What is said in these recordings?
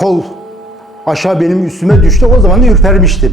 kol aşağı benim üstüme düştü. O zaman da ürpermiştim.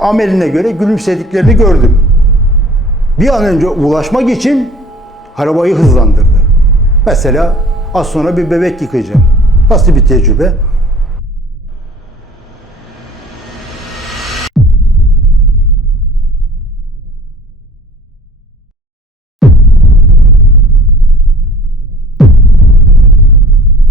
Ameline göre gülümsediklerini gördüm. Bir an önce ulaşmak için arabayı hızlandırdı. Mesela az sonra bir bebek yıkayacağım. Nasıl bir tecrübe?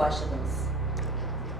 Başladınız?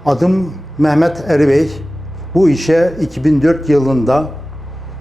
Adım Mehmet Erbey. Bu işe 2004 yılında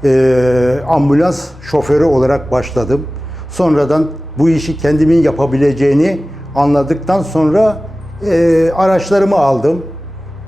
eee, ambulans şoförü olarak başladım. Sonradan bu işi kendimin yapabileceğini anladıktan sonra eee, araçlarımı aldım.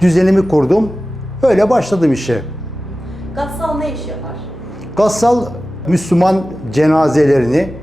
Düzenimi kurdum. Öyle başladım işe. Gassal ne iş yapar? Gassal Müslüman cenazelerini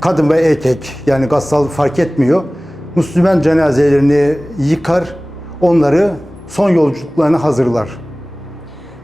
kadın ve erkek yani gassal fark etmiyor. Müslüman cenazelerini yıkar, onları son yolculuklarına hazırlar.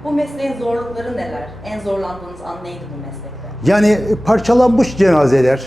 Bu mesleğin zorlukları neler? En zorlandığınız an neydi bu meslekte? Yani parçalanmış cenazeler,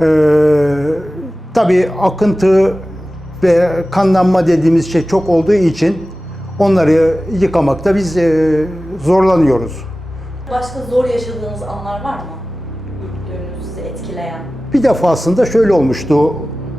eee tabi akıntı ve kanlanma dediğimiz şey çok olduğu için onları yıkamakta biz eee, zorlanıyoruz. Başka zor yaşadığınız anlar var mı? Ürktüğünüz, sizi etkileyen. Bir defasında şöyle olmuştu.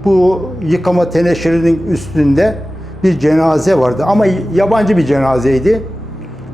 Bu yıkama teneşirinin üstünde bir cenaze vardı ama yabancı bir cenazeydi.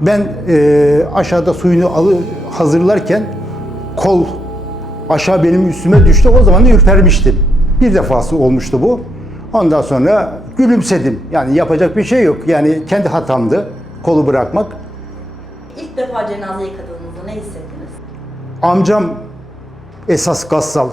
Ben eee, aşağıda suyunu alı hazırlarken kol aşağı benim üstüme düştü. O zaman da ürpermiştim. Bir defası olmuştu bu. Ondan sonra gülümsedim. Yani yapacak bir şey yok. Yani kendi hatamdı kolu bırakmak. İlk defa cenaze yıkadığınızda ne hissettiniz? Amcam esas gassal,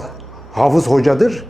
hafız hocadır.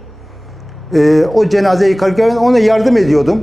Ee, o cenazeyi yıkarken ona yardım ediyordum.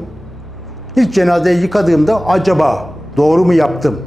İlk cenazeyi yıkadığımda acaba doğru mu yaptım?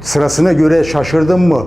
Sırasına göre şaşırdım mı?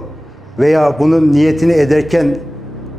Veya bunun niyetini ederken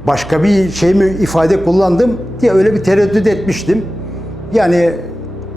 başka bir şey mi ifade kullandım diye öyle bir tereddüt etmiştim. Yani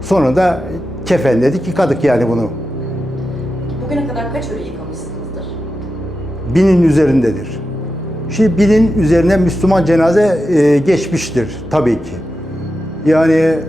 sonunda kefenledik, yıkadık yani bunu. Bugüne kadar kaç ölü yıkamışsınızdır? binin üzerindedir. Şimdi binin üzerine Müslüman cenaze e, geçmiştir tabii ki. Yani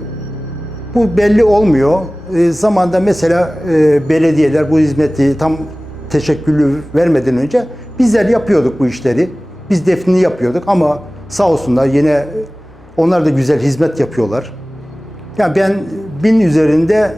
bu belli olmuyor. E, zamanda mesela e, belediyeler bu hizmeti tam teşekküllü vermeden önce bizler yapıyorduk bu işleri. Biz defnini yapıyorduk ama sağ olsunlar yine onlar da güzel hizmet yapıyorlar. Yani ben bin üzerinde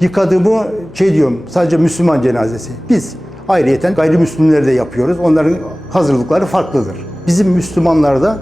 yıkadığımı şey diyorum sadece Müslüman cenazesi. Biz ayrıyeten gayrimüslimleri de yapıyoruz. Onların hazırlıkları farklıdır. Bizim Müslümanlarda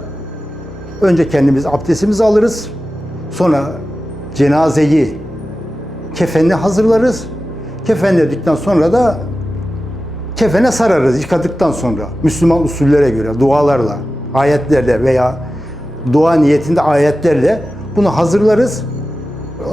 önce kendimiz abdestimizi alırız. Sonra cenazeyi kefenle hazırlarız. Kefenledikten sonra da kefene sararız yıkadıktan sonra. Müslüman usullere göre dualarla, ayetlerle veya dua niyetinde ayetlerle bunu hazırlarız.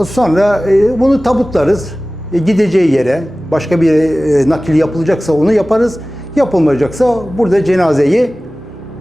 Sonra e, bunu tabutlarız. E, gideceği yere başka bir e, nakil yapılacaksa onu yaparız. Yapılmayacaksa burada cenazeyi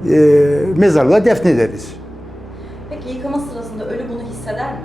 e, mezarlığa defnederiz. Peki yıkama sırasında ölü bunu hisseder mi?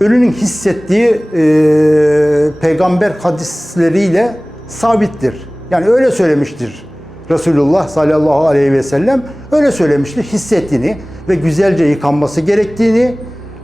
Ölünün hissettiği e, peygamber hadisleriyle sabittir. Yani öyle söylemiştir Resulullah sallallahu aleyhi ve sellem. Öyle söylemiştir. Hissettiğini ve güzelce yıkanması gerektiğini,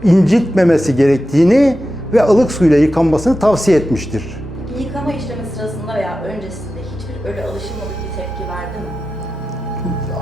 incitmemesi gerektiğini ve ılık suyla yıkanmasını tavsiye etmiştir. Peki yıkama işlemi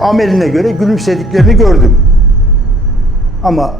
ameline göre gülümsediklerini gördüm. Ama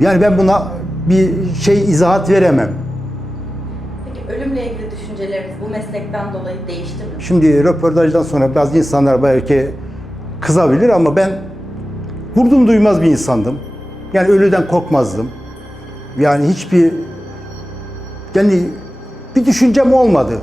yani ben buna bir şey izahat veremem. Peki ölümle ilgili düşünceleriniz bu meslekten dolayı değişti mi? Şimdi röportajdan sonra bazı insanlar belki kızabilir ama ben vurdum duymaz bir insandım. Yani ölüden korkmazdım. Yani hiçbir yani bir düşüncem olmadı.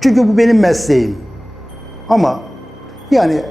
Çünkü bu benim mesleğim. Ama yani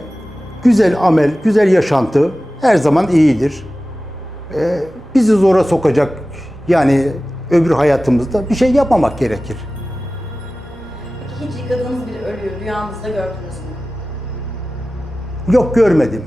güzel amel, güzel yaşantı her zaman iyidir. Ee, bizi zora sokacak yani öbür hayatımızda bir şey yapmamak gerekir. Peki hiç yıkadığınız bir ölüyü rüyanızda gördünüz mü? Yok görmedim.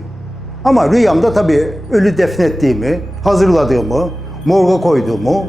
Ama rüyamda tabii ölü defnettiğimi, hazırladığımı, morga koyduğumu,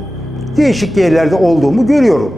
değişik yerlerde olduğumu görüyorum.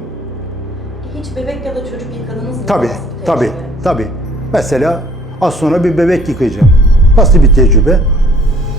Hiç bebek ya da çocuk yıkadınız mı? Tabii, tabii, tabii. Mesela az sonra bir bebek yıkayacağım. Nasıl bir tecrübe?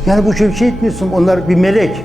Yani bu şey, şey etmiyorsun. Onlar bir melek.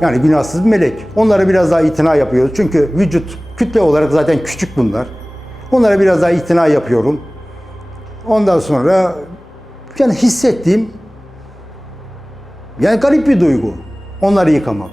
Yani günahsız bir melek. Onlara biraz daha itina yapıyoruz. Çünkü vücut kütle olarak zaten küçük bunlar. Onlara biraz daha itina yapıyorum. Ondan sonra yani hissettiğim yani garip bir duygu. Onları yıkamak.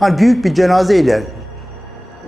Hani büyük bir cenaze ile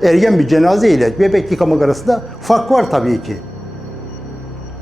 ergen bir cenaze ile bebek yıkamak arasında fark var tabii ki.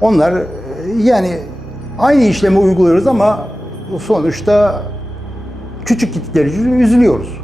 Onlar yani aynı işlemi uyguluyoruz ama sonuçta küçük gittikleri için üzülüyoruz.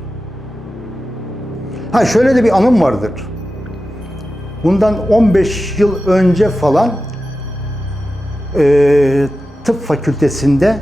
Ha şöyle de bir anım vardır. Bundan 15 yıl önce falan e, tıp fakültesinde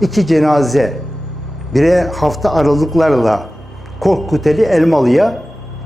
iki cenaze bire hafta aralıklarla Korkuteli Elmalı'ya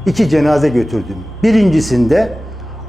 iki cenaze götürdüm. Birincisinde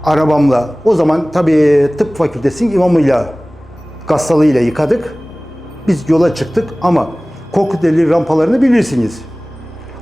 arabamla o zaman tabii tıp fakültesinin imamıyla gassalıyla yıkadık. Biz yola çıktık ama Korkuteli rampalarını bilirsiniz.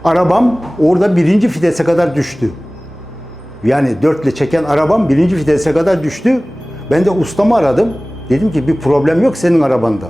Arabam orada birinci fitese kadar düştü. Yani dörtle çeken arabam birinci vitese kadar düştü. Ben de ustamı aradım. Dedim ki bir problem yok senin arabanda.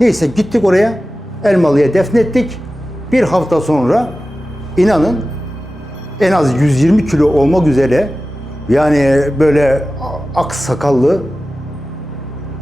Neyse gittik oraya. Elmalı'ya defnettik. Bir hafta sonra inanın en az 120 kilo olmak üzere yani böyle ak sakallı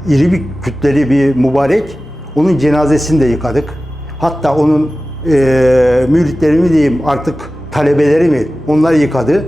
iri bir kütleli bir mübarek onun cenazesini de yıkadık. Hatta onun e, müritleri mi diyeyim artık talebeleri mi onlar yıkadı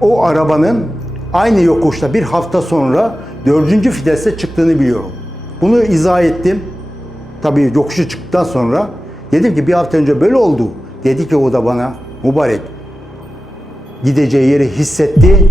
o arabanın aynı yokuşta bir hafta sonra dördüncü fideste çıktığını biliyorum. Bunu izah ettim. Tabii yokuşu çıktıktan sonra dedim ki bir hafta önce böyle oldu. Dedi ki o da bana mübarek gideceği yeri hissetti.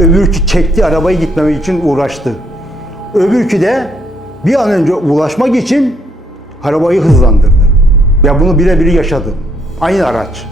Öbürkü çekti arabayı gitmemek için uğraştı. Öbürkü de bir an önce ulaşmak için arabayı hızlandırdı. Ya bunu birebir yaşadım. Aynı araç.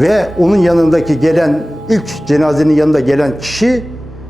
Ve onun yanındaki gelen ilk cenazenin yanında gelen kişi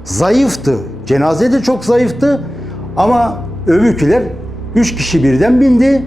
zayıftı. Cenaze de çok zayıftı ama öbürküler üç kişi birden bindi.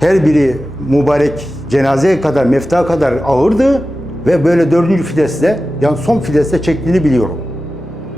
Her biri mübarek cenazeye kadar, mefta kadar ağırdı ve böyle dördüncü fidesle, yani son fidesle çektiğini biliyorum.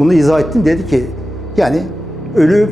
Bunu izah ettim. Dedi ki yani ölü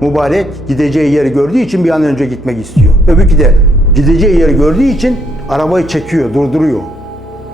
mübarek gideceği yeri gördüğü için bir an önce gitmek istiyor. Öbürkü de gideceği yeri gördüğü için arabayı çekiyor, durduruyor.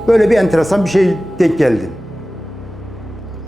Böyle bir enteresan bir şey denk geldi.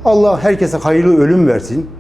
Allah herkese hayırlı ölüm versin.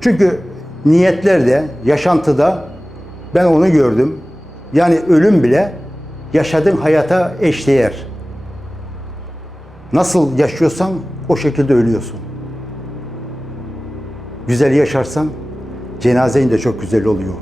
Çünkü niyetlerde, yaşantıda ben onu gördüm. Yani ölüm bile yaşadığın hayata eşdeğer. Nasıl yaşıyorsan o şekilde ölüyorsun. Güzel yaşarsan cenazenin de çok güzel oluyor.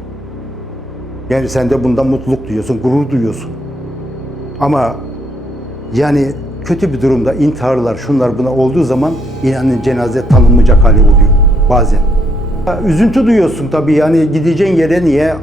Yani sen de bundan mutluluk duyuyorsun, gurur duyuyorsun. Ama yani kötü bir durumda intiharlar, şunlar buna olduğu zaman inanın cenaze tanınmayacak hali oluyor bazen. Üzüntü duyuyorsun tabii yani gideceğin yere niye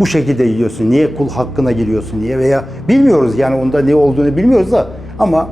bu şekilde gidiyorsun, niye kul hakkına giriyorsun niye veya bilmiyoruz yani onda ne olduğunu bilmiyoruz da ama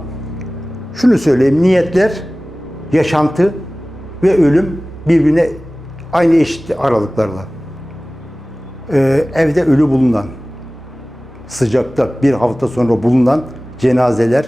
şunu söyleyeyim niyetler, yaşantı ve ölüm birbirine aynı eşit aralıklarla. Ee, evde ölü bulunan, sıcakta bir hafta sonra bulunan cenazeler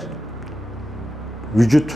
vücut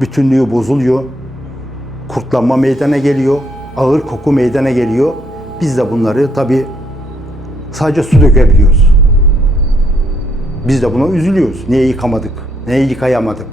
bütünlüğü bozuluyor. Kurtlanma meydana geliyor. Ağır koku meydana geliyor. Biz de bunları tabi sadece su dökebiliyoruz. Biz de buna üzülüyoruz. Niye yıkamadık? Niye yıkayamadık?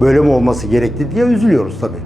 Böyle mi olması gerekti diye üzülüyoruz tabi.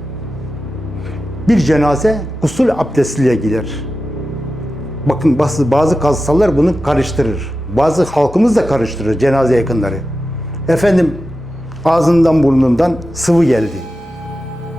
Bir cenaze gusül abdestiyle gider. Bakın bazı, bazı kazasallar bunu karıştırır. Bazı halkımız da karıştırır cenaze yakınları. Efendim ağzından burnundan sıvı geldi.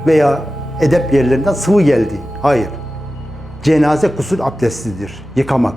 Veya edep yerlerinden sıvı geldi. Hayır. Cenaze kusur abdestidir. Yıkamak.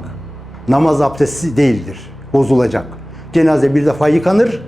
Namaz abdesti değildir. Bozulacak. Cenaze bir defa yıkanır.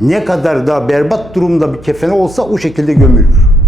Ne kadar da berbat durumda bir kefene olsa o şekilde gömülür.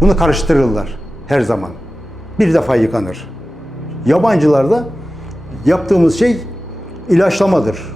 Bunu karıştırırlar her zaman. Bir defa yıkanır. Yabancılarda yaptığımız şey ilaçlamadır.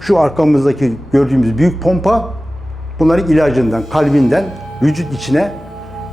Şu arkamızdaki gördüğümüz büyük pompa bunların ilacından, kalbinden vücut içine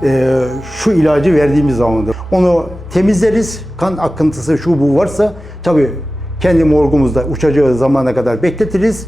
e, şu ilacı verdiğimiz zamandır. Onu temizleriz. Kan akıntısı şu bu varsa tabii kendi morgumuzda uçacağı zamana kadar bekletiriz.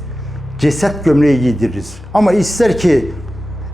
Ceset gömleği giydiririz. Ama ister ki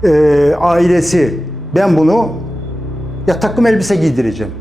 e, ailesi ben bunu ya takım elbise giydireceğim.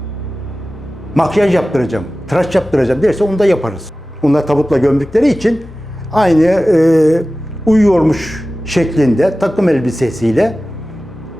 makyaj yaptıracağım, tıraş yaptıracağım derse onu da yaparız. Onlar tabutla gömdükleri için aynı e, uyuyormuş şeklinde takım elbisesiyle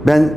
ben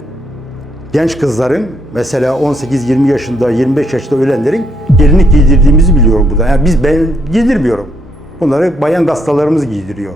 genç kızların mesela 18-20 yaşında, 25 yaşında ölenlerin gelinlik giydirdiğimizi biliyorum burada. Yani biz ben giydirmiyorum. Bunları bayan gastalarımız giydiriyor.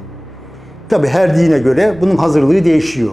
Tabi her dine göre bunun hazırlığı değişiyor.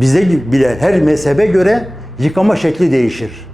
Bize bile her mezhebe göre yıkama şekli değişir.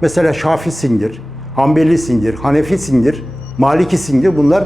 Mesela Şafisindir, Hanbelisindir, Hanefisindir, Malikisindir. Bunlar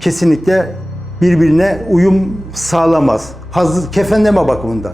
kesinlikle birbirine uyum sağlamaz. Hazır kefenleme bakımından.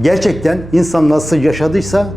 Gerçekten insan nasıl yaşadıysa,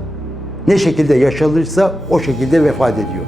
ne şekilde yaşadıysa o şekilde vefat ediyor.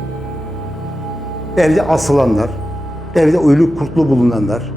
Evde asılanlar, evde ölü kurtlu bulunanlar.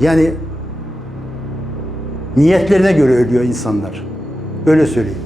Yani niyetlerine göre ölüyor insanlar. Öyle söyleyeyim.